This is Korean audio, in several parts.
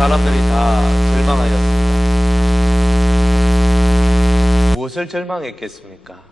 사람들이 다 절망하였습니다. 무엇을 절망했겠습니까?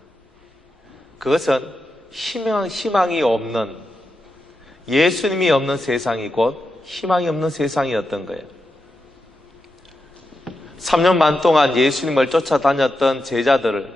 그것은 희망, 희망 이 없는 예수님이 없는 세상이 곧 희망이 없는 세상이었던 거예요. 3년 반 동안 예수님을 쫓아다녔던 제자들을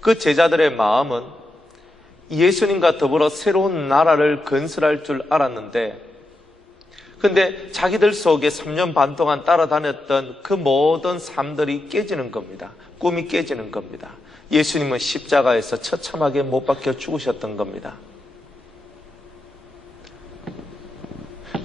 그 제자들의 마음은 예수님과 더불어 새로운 나라를 건설할 줄 알았는데 근데 자기들 속에 3년 반 동안 따라다녔던 그 모든 삶들이 깨지는 겁니다. 꿈이 깨지는 겁니다. 예수님은 십자가에서 처참하게 못 박혀 죽으셨던 겁니다.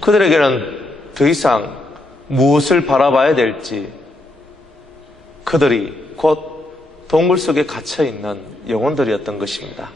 그들에게는 더 이상 무엇을 바라봐야 될지 그들이 곧 동굴 속에 갇혀 있는 영혼들이었던 것입니다.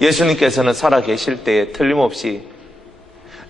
예수님께서는 살아 계실 때에 틀림없이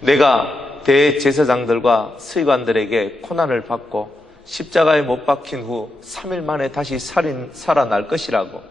내가 대제사장들과 서기관들에게 고난을 받고 십자가에 못 박힌 후 3일 만에 다시 살인, 살아날 것이라고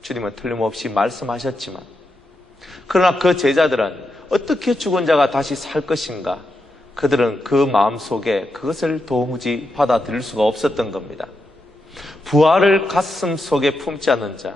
주님은 틀림없이 말씀하셨지만 그러나 그 제자들은 어떻게 죽은 자가 다시 살 것인가 그들은 그 마음 속에 그것을 도무지 받아들일 수가 없었던 겁니다. 부활을 가슴 속에 품지 않는 자,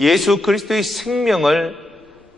예수 그리스도의 생명을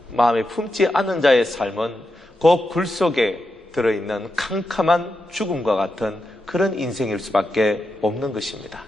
마음에 품지 않는 자의 삶은 그굴 속에 들어있는 캄캄한 죽음과 같은 그런 인생일 수밖에 없는 것입니다.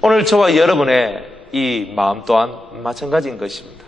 오늘 저와 여러분의 이 마음 또한 마찬가지인 것입니다.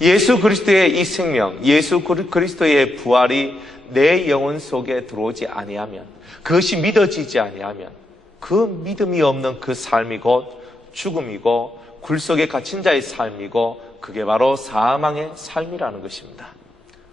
예수 그리스도의 이 생명, 예수 그리스도의 부활이 내 영혼 속에 들어오지 아니하면, 그것이 믿어지지 아니하면, 그 믿음이 없는 그 삶이 곧 죽음이고 굴 속에 갇힌 자의 삶이고 그게 바로 사망의 삶이라는 것입니다.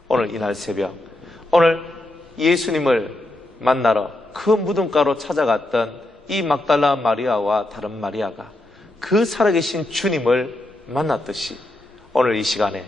오늘 이날 새벽, 오늘 예수님을 만나러 그 무덤가로 찾아갔던 이 막달라 마리아와 다른 마리아가 그 살아계신 주님을 만났듯이 오늘 이 시간에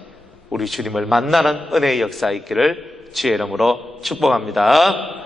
우리 주님을 만나는 은혜의 역사 있기를 주의 이름으로 축복합니다.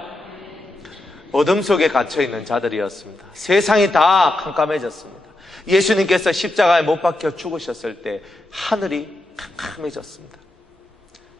어둠 속에 갇혀 있는 자들이었습니다. 세상이 다 캄캄해졌습니다. 예수님께서 십자가에 못 박혀 죽으셨을 때 하늘이 캄캄해졌습니다.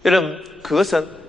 여러분, 그것은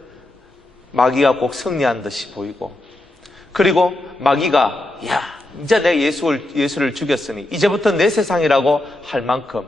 마귀가 꼭 승리한 듯이 보이고, 그리고 마귀가, 야, 이제 내 예수를, 예수를 죽였으니, 이제부터 내 세상이라고 할 만큼,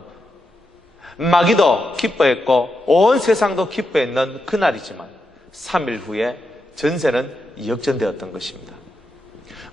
마귀도 기뻐했고, 온 세상도 기뻐했는 그날이지만, 3일 후에 전세는 역전되었던 것입니다.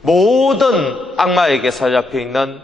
모든 악마에게 사로잡혀 있는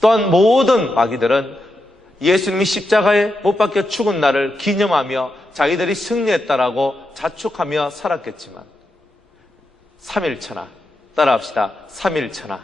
또한 모든 마귀들은 예수님이 십자가에 못 박혀 죽은 날을 기념하며 자기들이 승리했다라고 자축하며 살았겠지만 3일천하 따라합시다. 3일천하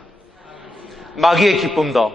마귀의 기쁨도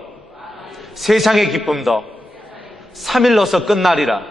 세상의 기쁨도 3일로서 끝나리라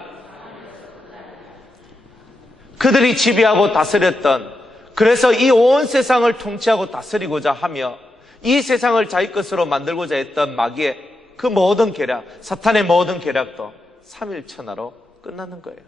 그들이 지배하고 다스렸던 그래서 이 온 세상을 통치하고 다스리고자 하며 이 세상을 자기 것으로 만들고자 했던 마귀의 그 모든 계략, 사탄의 모든 계략도 3일 천하로 끝나는 거예요.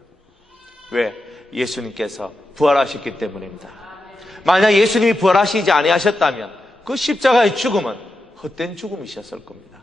왜? 예수님께서 부활하셨기 때문입니다. 만약 예수님이 부활하시지 아니하셨다면 그 십자가의 죽음은 헛된 죽음이셨을 겁니다.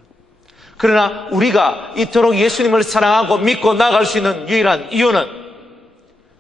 그러나 우리가 이토록 예수님을 사랑하고 믿고 나갈 수 있는 유일한 이유는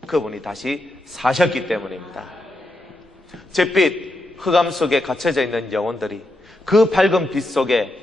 그분이 다시 사셨기 때문입니다. 잿빛 흑암 속에 갇혀져 있는 영혼들이 그 밝은 빛 속에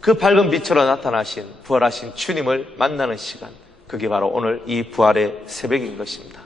그 밝은 빛으로 나타나신 부활하신 주님을 만나는 시간 그게 바로 오늘 이 부활의 새벽인 것입니다.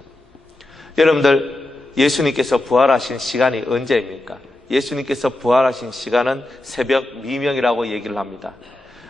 여러분들 예수님께서 부활하신 시간이 언제입니까? 예수님께서 부활하신 시간은 새벽 미명이라고 얘기를 합니다.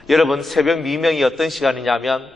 여러분 새벽 미명이 어떤 시간이냐면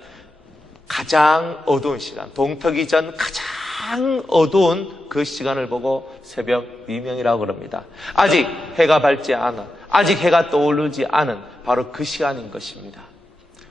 가장 어두운 시간, 동터기 전 가장 어두운 그 시간을 보고 새벽 미명이라고 그럽니다. 아직 해가 밝지 않은, 아직 해가 떠오르지 않은 바로 그 시간인 것입니다.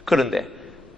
그런데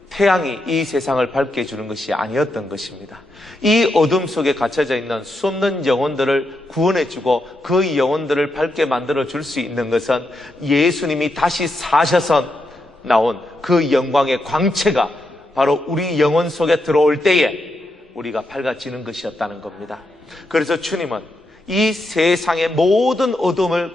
태양이 이 세상을 밝게 해주는 것이 아니었던 것입니다. 이 어둠 속에 갇혀져 있는 수없는 영혼들을 구원해주고 그 영혼들을 밝게 만들어 줄 수 있는 것은 예수님이 다시 사셔서 나온 그 영광의 광채가 바로 우리 영혼 속에 들어올 때에 우리가 밝아지는 것이었다는 겁니다. 그래서 주님은 이 세상의 모든 어둠을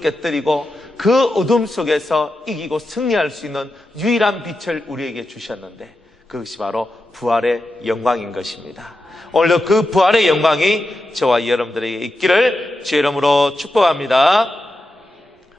깨뜨리고 그 어둠 속에서 이기고 승리할 수 있는 유일한 빛을 우리에게 주셨는데 그것이 바로 부활의 영광인 것입니다. 오늘도 그 부활의 영광이 저와 여러분들에게 있기를 주의 이름으로 축복합니다.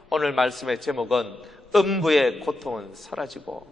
오늘 말씀의 제목은 음부의 고통은 사라지고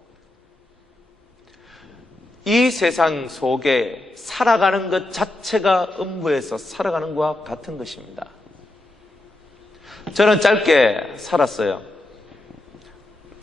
이 세상 속에 살아가는 것 자체가 음부에서 살아가는 것과 같은 것입니다. 저는 짧게 살았어요.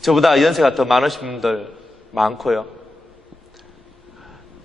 저보다 연세가 더 많으신 분들 많고요.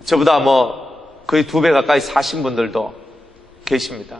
저보다 뭐 거의 두 배 가까이 사신 분들도 계십니다.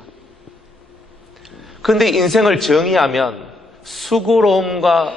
그런데 인생을 정의하면 수고로움과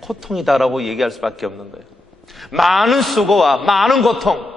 고통이다라고 얘기할 수밖에 없는 거예요. 많은 수고와 많은 고통.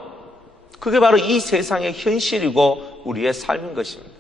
그게 바로 이 세상의 현실이고 우리의 삶인 것입니다.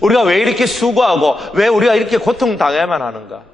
우리가 왜 이렇게 수고하고 왜 우리가 이렇게 고통당해야만 하는가?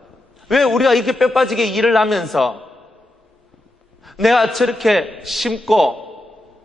왜 우리가 이렇게 뼈빠지게 일을 하면서 내가 저렇게 심고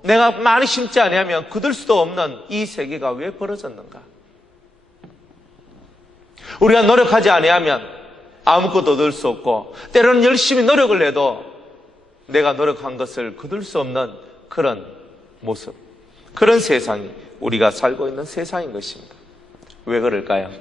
내가 많이 심지 않으면 그들 수도 없는 이 세계가 왜 벌어졌는가? 우리가 노력하지 아니하면 아무것도 얻을 수 없고 때로는 열심히 노력을 해도 내가 노력한 것을 거둘 수 없는 그런 모습, 그런 세상이 우리가 살고 있는 세상인 것입니다. 왜 그럴까요?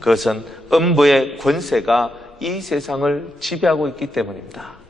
그것은 음부의 권세가 이 세상을 지배하고 있기 때문입니다.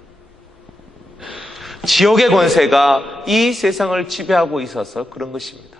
지옥의 권세가 이 세상을 지배하고 있어서 그런 것입니다.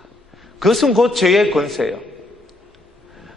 그것은 곧 죄의 권세예요.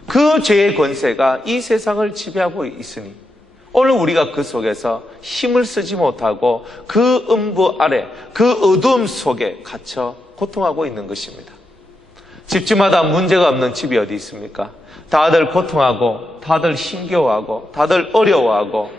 그 죄의 권세가 이 세상을 지배하고 있으니 오늘 우리가 그 속에서 힘을 쓰지 못하고 그 음부 아래 그 어두움 속에 갇혀 고통하고 있는 것입니다. 집집마다 문제가 없는 집이 어디 있습니까? 다들 고통하고 다들 힘겨워하고 다들 어려워하고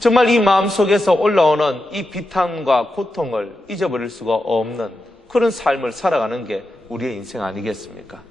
정말 이 마음 속에서 올라오는 이 비탄과 고통을 잊어버릴 수가 없는 그런 삶을 살아가는 게 우리의 인생 아니겠습니까?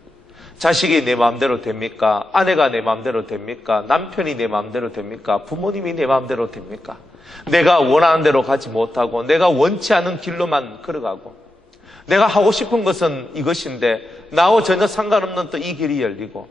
자식이 내 마음대로 됩니까? 아내가 내 마음대로 됩니까? 남편이 내 마음대로 됩니까? 부모님이 내 마음대로 됩니까? 내가 원하는 대로 가지 못하고 내가 원치 않은 길로만 걸어가고 내가 하고 싶은 것은 이것인데 나와 전혀 상관없는 또 이 길이 열리고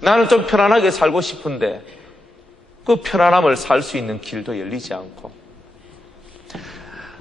나는 좀 편안하게 살고 싶은데 그 편안함을 살 수 있는 길도 열리지 않고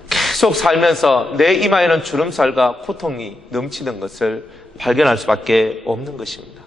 계속 살면서 내 이마에는 주름살과 고통이 넘치는 것을 발견할 수밖에 없는 것입니다.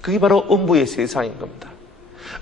그게 바로 음부의 세상인 겁니다.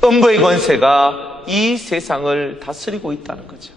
음부의 권세가 이 세상을 다스리고 있다는 거죠.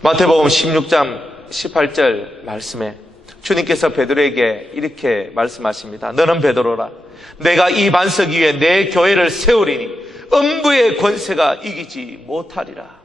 마태복음 16장 18절 말씀에 주님께서 베드로에게 이렇게 말씀하십니다. 너는 베드로라. 내가 이 반석 위에 내 교회를 세우리니 음부의 권세가 이기지 못하리라.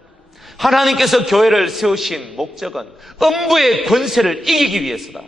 하나님께서 교회를 세우신 목적은 음부의 권세를 이기기 위해서다.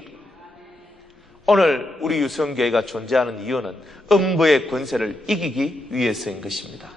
오늘 우리 유성교회가 존재하는 이유는 음부의 권세를 이기기 위해서인 것입니다.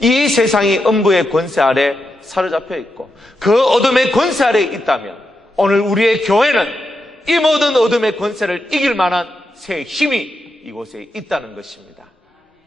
이 세상이 음부의 권세 아래 사로잡혀 있고 그 어둠의 권세 아래 있다면 오늘 우리의 교회는 이 모든 어둠의 권세를 이길 만한 새 힘이 이곳에 있다는 것입니다.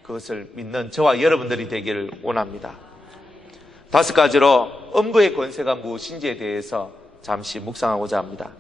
그것을 믿는 저와 여러분들이 되기를 원합니다. 다섯 가지로 음부의 권세가 무엇인지에 대해서 잠시 묵상하고자 합니다.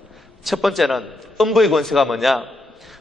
첫 번째는 음부의 권세가 뭐냐?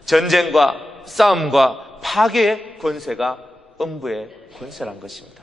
전쟁과 싸움과 파괴의 권세가 음부의 권세란 것입니다.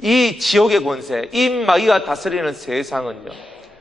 이 지옥의 권세, 이 마귀가 다스리는 세상은요,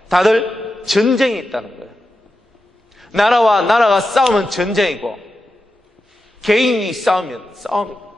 다들 전쟁이 있다는 거예요. 나라와 나라가 싸우면 전쟁이고, 개인이 싸우면 싸움이고,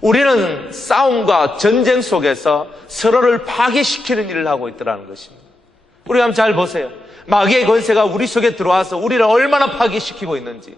우리는 싸움과 전쟁 속에서 서로를 파괴시키는 일을 하고 있더라는 것입니다. 우리 한번 잘 보세요. 마귀의 권세가 우리 속에 들어와서 우리를 얼마나 파괴시키고 있는지.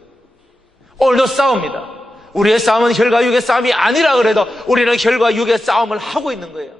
오늘도 싸웁니다. 우리의 싸움은 혈과 육의 싸움이 아니라 그래도 우리는 혈과 육의 싸움을 하고 있는 거예요.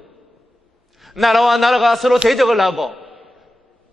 나라와 나라가 서로 대적을 하고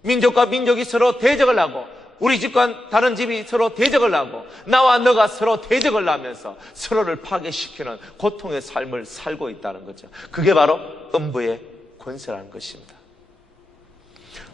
민족과 민족이 서로 대적을 하고 우리 집과 다른 집이 서로 대적을 하고 나와 너가 서로 대적을 하면서 서로를 파괴시키는 고통의 삶을 살고 있다는 거죠. 그게 바로 음부의 권세라는 것입니다.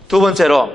두 번째로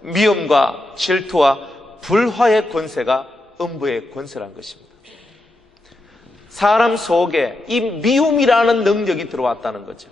미움과 질투와 불화의 권세가 음부의 권세라는 것입니다. 사람 속에 이 미움이라는 능력이 들어왔다는 거죠.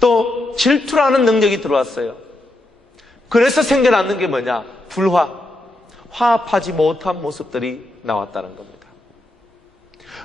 또 질투라는 능력이 들어왔어요. 그래서 생겨났는 게 뭐냐? 불화. 화합하지 못한 모습들이 나왔다는 겁니다.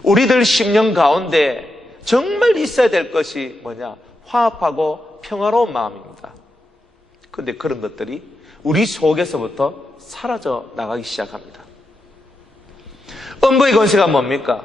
우리들 10년 가운데 정말 있어야 될 것이 뭐냐? 화합하고 평화로운 마음입니다. 근데 그런 것들이 우리 속에서부터 사라져 나가기 시작합니다. 음부의 권세가 뭡니까?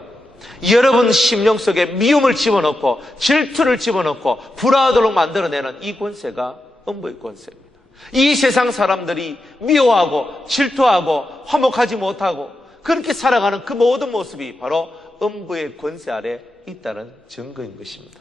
여러분 심령 속에 미움을 집어넣고 질투를 집어넣고 불화하도록 만들어내는 이 권세가 음부의 권세입니다. 이 세상 사람들이 미워하고 질투하고 화목하지 못하고 그렇게 살아가는 그 모든 모습이 바로 음부의 권세 아래 있다는 증거인 것입니다.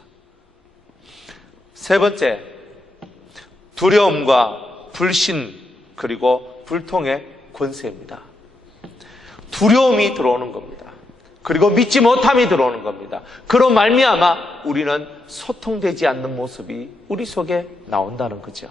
세 번째, 두려움과 불신 그리고 불통의 권세입니다. 두려움이 들어오는 겁니다. 그리고 믿지 못함이 들어오는 겁니다. 그로 말미암아 우리는 소통되지 않는 모습이 우리 속에 나온다는 거죠.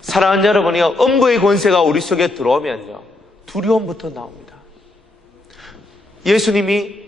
사랑하는 여러분이요, 음부의 권세가 우리 속에 들어오면요, 두려움부터 나옵니다. 예수님이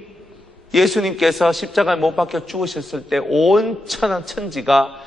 예수님께서 십자가에 못 박혀 죽으셨을 때 온 천한 천지가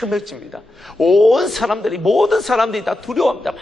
캄캄해집니다. 온 사람들이 모든 사람들이 다 두려워합니다.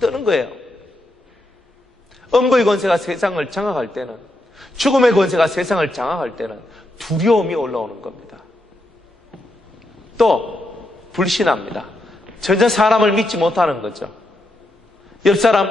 떠는 거예요. 음부의 권세가 세상을 장악할 때는 죽음의 권세가 세상을 장악할 때는 두려움이 올라오는 겁니다. 또 불신합니다. 전혀 사람을 믿지 못하는 거죠. 옆 사람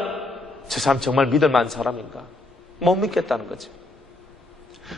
저 사람 정말 믿을 만한 사람인가? 못 믿겠다는 거죠.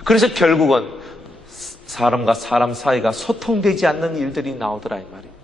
그래서 결국은 사람과 사람 사이가 소통되지 않는 일들이 나오더라 이 말입니다.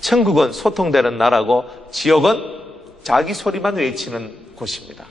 천국은 소통되는 나라고 지옥은 자기 소리만 외치는 곳입니다.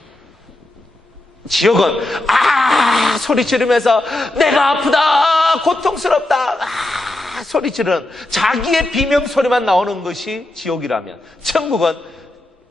지옥은 아 소리 지르면서 내가 아프다 고통스럽다 아 소리 지르는 자기의 비명 소리만 나오는 것이 지옥이라면 천국은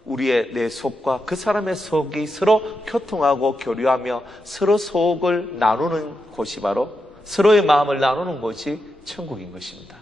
우리의 내 속과 그 사람의 속이 서로 교통하고 교류하며 서로 속을 나누는 곳이 바로 서로의 마음을 나누는 곳이 천국인 것입니다.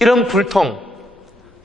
이런 불통,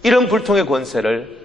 이런 불통의 권세를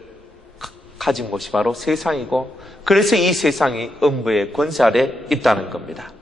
가진 곳이 바로 세상이고 그래서 이 세상이 음부의 권세 아래 있다는 겁니다.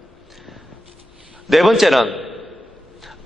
네 번째는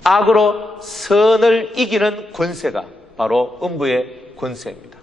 악으로 선을 이기는 권세가 바로 음부의 권세입니다.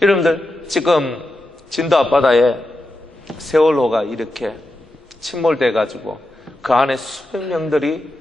여러분들 지금 진도 앞바다에 세월호가 이렇게 침몰돼 가지고 그 안에 수백 명들이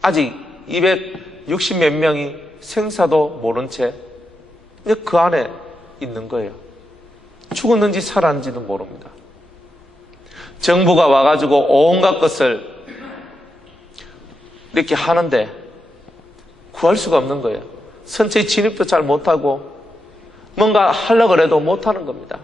아직 260 몇 명이 생사도 모른 채 그 안에 있는 거예요. 죽었는지 살았는지도 모릅니다. 정부가 와가지고 온갖 것을 이렇게 하는데 구할 수가 없는 거예요. 선체 진입도 잘 못하고 뭔가 하려고 해도 못하는 겁니다.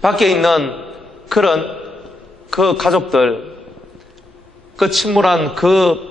밖에 있는 그런 그 가족들, 그 침몰한 그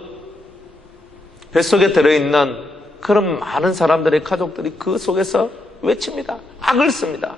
뱃속에 들어있는 그런 많은 사람들의 가족들이 그 속에서 외칩니다. 악을 씁니다.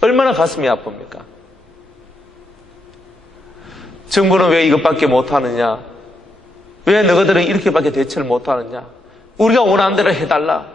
얼마나 가슴이 아픕니까? 정부는 왜 이것밖에 못하느냐? 왜 너희들은 이렇게밖에 대처를 못하느냐? 우리가 원하는 대로 해달라.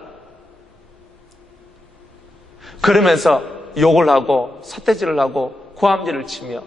그러면서 욕을 하고 사태질을 하고 고함질을 치며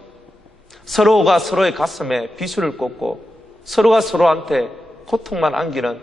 서로가 서로의 가슴에 비수를 꽂고 서로가 서로한테 고통만 안기는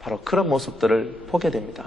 바로 그런 모습들을 보게 됩니다.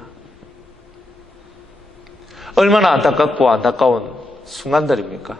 얼마나 안타깝고 안타까운 순간들입니까?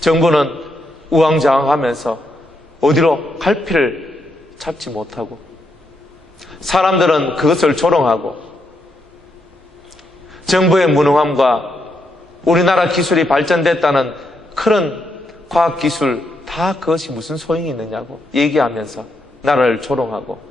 정부는 우왕좌왕하면서 어디로 갈피를 잡지 못하고 사람들은 그것을 조롱하고 정부의 무능함과 우리나라 기술이 발전됐다는 그런 과학기술 다 그것이 무슨 소용이 있느냐고 얘기하면서 나라를 조롱하고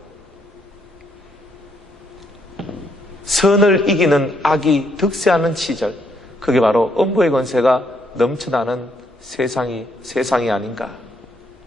선을 이기는 악이 득세하는 시절 그게 바로 음부의 권세가 넘쳐나는 세상이 세상이 아닌가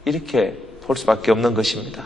이렇게 볼 수밖에 없는 것입니다.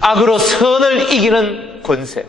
악으로 선을 이기는 권세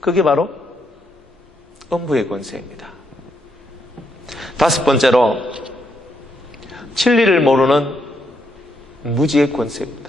그게 바로 음부의 권세입니다. 다섯 번째로 진리를 모르는 무지의 권세입니다.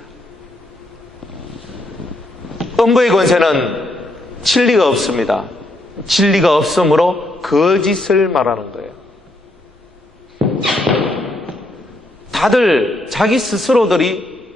음부의 권세는 진리가 없습니다. 진리가 없으므로 거짓을 말하는 거예요. 다들 자기 스스로들이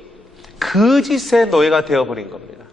거짓의 노예가 되어버린 겁니다.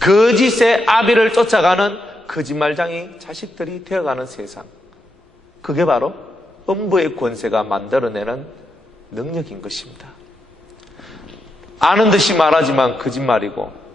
거짓의 아비를 쫓아가는 거짓말장이 자식들이 되어가는 세상. 그게 바로 음부의 권세가 만들어내는 능력인 것입니다. 아는 듯이 말하지만 거짓말이고,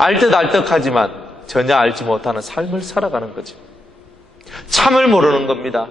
알듯 알듯하지만 전혀 알지 못하는 삶을 살아가는 거죠. 참을 모르는 겁니다.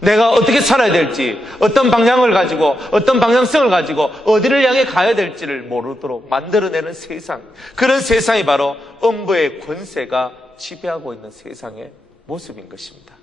내가 어떻게 살아야 될지, 어떤 방향을 가지고, 어떤 방향성을 가지고, 어디를 향해 가야 될지를 모르도록 만들어내는 세상. 그런 세상이 바로 음부의 권세가 지배하고 있는 세상의 모습인 것입니다.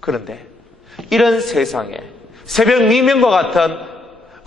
그런데 이런 세상에 새벽 미명과 같은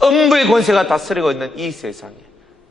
음부의 권세가 다스리고 있는 이 세상에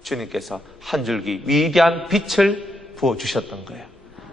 주님께서 한 줄기 위대한 빛을 부어주셨던 거예요.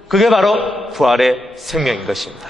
그게 바로 부활의 생명인 것입니다.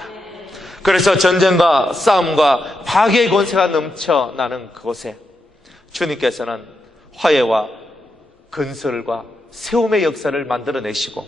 그래서 전쟁과 싸움과 파괴의 권세가 넘쳐나는 그곳에 주님께서는 화해와 건설과 세움의 역사를 만들어내시고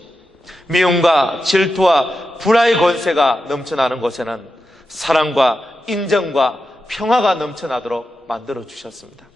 미움과 질투와 불화의 권세가 넘쳐나는 곳에는 사랑과 인정과 평화가 넘쳐나도록 만들어 주셨습니다.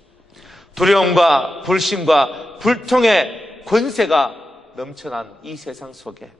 두려움과 불신과 불통의 권세가 넘쳐난 이 세상 속에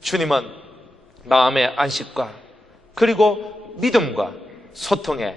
주님은 마음의 안식과 그리고 믿음과 소통의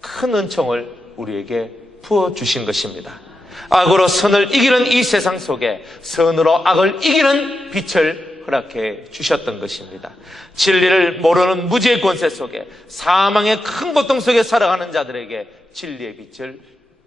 큰 은총을 우리에게 부어 주신 것입니다. 악으로 선을 이기는 이 세상 속에 선으로 악을 이기는 빛을 허락해 주셨던 것입니다. 진리를 모르는 무지의 권세 속에 사망의 큰 고통 속에 살아가는 자들에게 진리의 빛을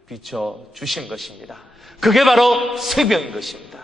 비춰 주신 것입니다. 그게 바로 생명인 것입니다.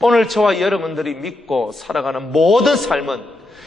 오늘 저와 여러분들이 믿고 살아가는 모든 삶은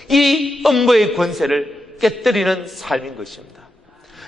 이 음부의 권세를 깨뜨리는 삶인 것입니다.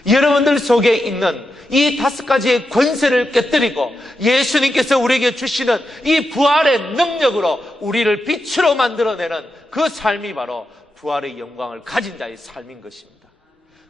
여러분들 속에 있는 이 다섯 가지의 권세를 깨뜨리고 예수님께서 우리에게 주시는 이 부활의 능력으로 우리를 빛으로 만들어내는 그 삶이 바로 부활의 영광을 가진 자의 삶인 것입니다.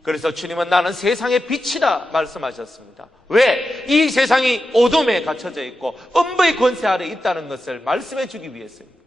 그래서 주님은 나는 세상의 빛이다 말씀하셨습니다. 왜? 이 세상이 어둠에 갇혀져 있고 음부의 권세 아래 있다는 것을 말씀해 주기 위해서입니다.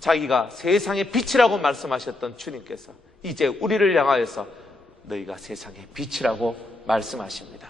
자기가 세상의 빛이라고 말씀하셨던 주님께서 이제 우리를 향하여서 너희가 세상의 빛이라고 말씀하십니다.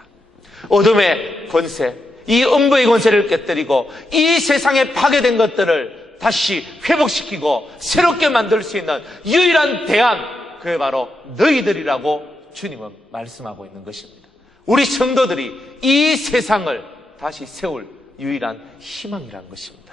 어둠의 권세, 이 음부의 권세를 깨뜨리고 이 세상에 파괴된 것들을 다시 회복시키고 새롭게 만들 수 있는 유일한 대안, 그게 바로 너희들이라고 주님은 말씀하고 있는 것입니다. 우리 성도들이 이 세상을 다시 세울 유일한 희망이란 것입니다.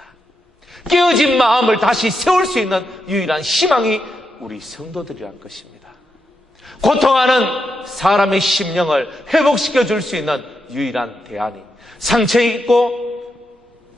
깨어진 마음을 다시 세울 수 있는 유일한 희망이 우리 성도들이란 것입니다. 고통하는 사람의 심령을 회복시켜 줄 수 있는 유일한 대안이 상처 있고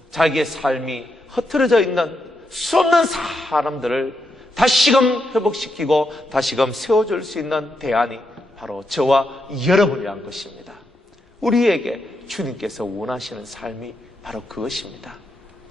자기의 삶이 흐트러져 있는 수 없는 사람들을 다시금 회복시키고 다시금 세워줄 수 있는 대안이 바로 저와 여러분이란 것입니다. 우리에게 주님께서 원하시는 삶이 바로 그것입니다.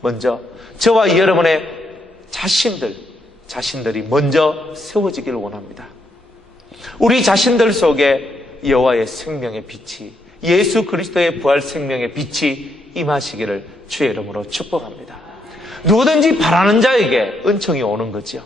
먼저 저와 여러분의 자신들, 자신들이 먼저 세워지기를 원합니다. 우리 자신들 속에 여호와의 생명의 빛이 예수 그리스도의 부활 생명의 빛이 임하시기를 주의 이름으로 축복합니다. 누구든지 바라는 자에게 은총이 오는 거지요.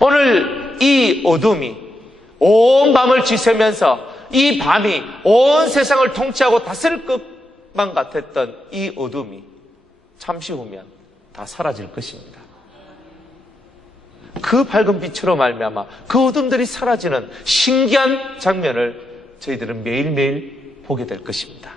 오늘 이 어둠이 온 밤을 지새면서 이 밤이 온 세상을 통치하고 다스릴 것만 같았던 이 어둠이 잠시 후면 다 사라질 것입니다. 그 밝은 빛으로 말미암아 그 어둠들이 사라지는 신기한 장면을 저희들은 매일매일 보게 될 것입니다.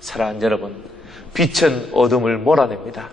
사랑하는 여러분, 빛은 어둠을 몰아냅니다.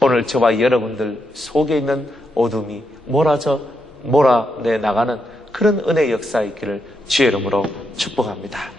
오늘 저와 여러분들 속에 있는 어둠이 몰아져 몰아내 나가는 그런 은혜 역사 있기를 주의 이름으로 축복합니다.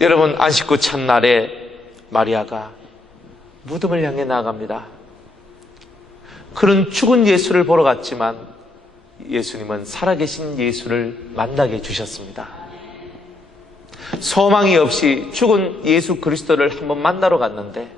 여러분 안식구 첫날에 마리아가 무덤을 향해 나아갑니다. 그런 죽은 예수를 보러 갔지만 예수님은 살아계신 예수를 만나게 해주셨습니다. 소망이 없이 죽은 예수 그리스도를 한번 만나러 갔는데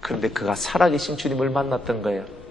그런데 그가 살아계신 주님을 만났던 거예요.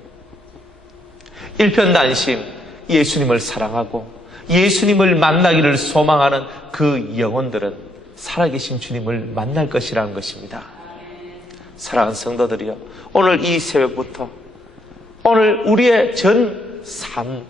일편단심 예수님을 사랑하고 예수님을 만나기를 소망하는 그 영혼들은 살아계신 주님을 만날 것이라는 것입니다. 사랑하는 성도들이요. 오늘 이 새벽부터 오늘 우리의 전 삶,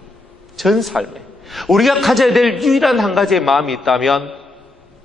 전 삶에 우리가 가져야 될 유일한 한 가지의 마음이 있다면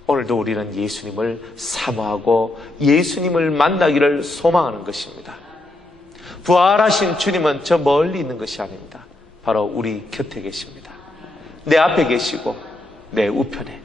오늘도 우리는 예수님을 사모하고 예수님을 만나기를 소망하는 것입니다. 부활하신 주님은 저 멀리 있는 것이 아닙니다. 바로 우리 곁에 계십니다. 내 앞에 계시고 내 우편에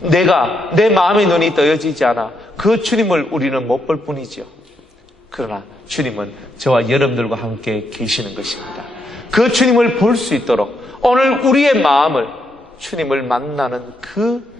내가 내 마음의 눈이 떠여지지 않아 그 주님을 우리는 못 볼 뿐이죠. 그러나 주님은 저와 여러분들과 함께 계시는 것입니다. 그 주님을 볼 수 있도록 오늘 우리의 마음을 주님을 만나는 그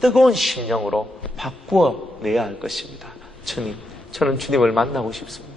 뜨거운 심령으로 바꾸어 내야 할 것입니다. 주님, 저는 주님을 만나고 싶습니다.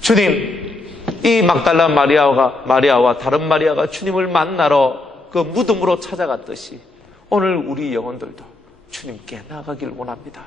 주님, 이 막달라 마리아가 마리아와 다른 마리아가 주님을 만나러 그 무덤으로 찾아갔듯이 오늘 우리 영혼들도 주님께 나가길 원합니다.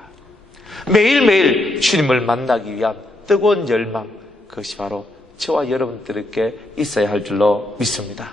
매일매일 주님을 만나기 위한 뜨거운 열망, 그것이 바로 저와 여러분들에게 있어야 할 줄로 믿습니다.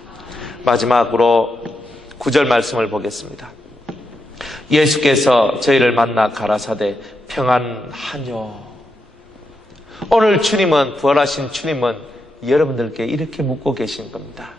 마지막으로 구절 말씀을 보겠습니다. 예수께서 저희를 만나 가라사대 평안하뇨. 오늘 주님은, 부활하신 주님은 여러분들께 이렇게 묻고 계신 겁니다.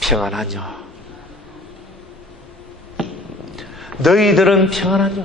평안하뇨. 너희들은 평안하뇨.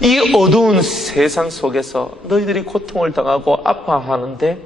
이 어두운 세상 속에서 너희들이 고통을 당하고 아파하는데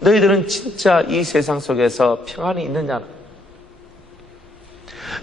너희들은 진짜 이 세상 속에서 평안이 있느냐?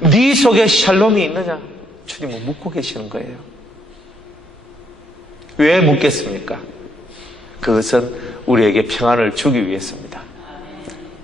네 속에 샬롬이 있느냐? 주님은 묻고 계시는 거예요. 왜 묻겠습니까? 그것은 우리에게 평안을 주기 위해서입니다.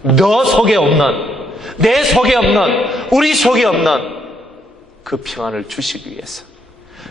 너 속에 없는, 내 속에 없는, 우리 속에 없는 그 평안을 주시기 위해서.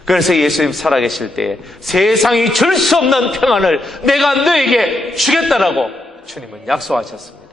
그래서 예수님 살아계실 때에 세상이 줄 수 없는 평안을 내가 너에게 주겠다라고 주님은 약속하셨습니다.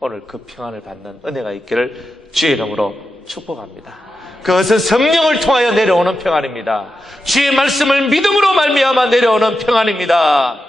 오늘 그 평안을 받는 은혜가 있기를 주의 이름으로 축복합니다. 그것은 성령을 통하여 내려오는 평안입니다. 주의 말씀을 믿음으로 말미암아 내려오는 평안입니다.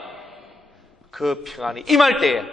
그 평안이 임할 때에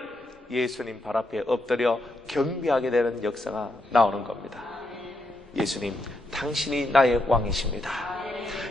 예수님 발 앞에 엎드려 경배하게 되는 역사가 나오는 겁니다. 예수님, 당신이 나의 왕이십니다.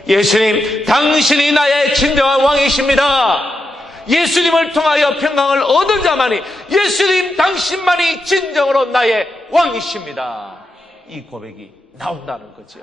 예수님, 당신이 나의 진정한 왕이십니다. 예수님을 통하여 평강을 얻은 자만이 예수님 당신만이 진정으로 나의 왕이십니다. 이 고백이 나온다는 거죠.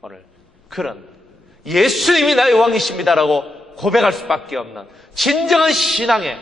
오늘 그런 예수님이 나의 왕이십니다라고 고백할 수밖에 없는 진정한 신앙의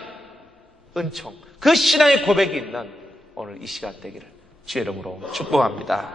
은총, 그 신앙의 고백이 있는 오늘 이 시간 되기를 주의 이름으로 축복합니다.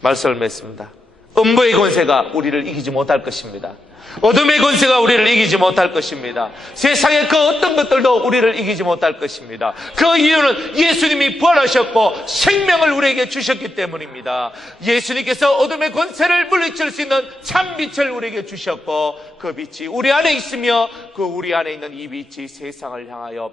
말씀을 맺습니다. 음부의 권세가 우리를 이기지 못할 것입니다. 어둠의 권세가 우리를 이기지 못할 것입니다. 세상의 그 어떤 것들도 우리를 이기지 못할 것입니다. 그 이유는 예수님이 부활하셨고 생명을 우리에게 주셨기 때문입니다. 예수님께서 어둠의 권세를 물리칠 수 있는 참 빛을 우리에게 주셨고 그 빛이 우리 안에 있으며 그 우리 안에 있는 이 빛이 세상을 향하여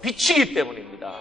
비치기 때문입니다.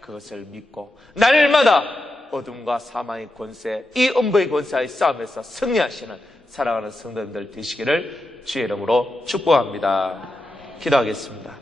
그것을 믿고 날마다 어둠과 사망의 권세, 이 음부의 권세의 싸움에서 승리하시는 사랑하는 성도님들 되시기를 주의 이름으로 축복합니다. 기도하겠습니다.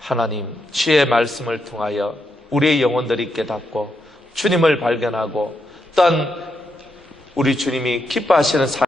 하나님, 주의 말씀을 통하여 우리의 영혼들이 깨닫고 주님을 발견하고 또한 우리 주님이 기뻐하시는 삶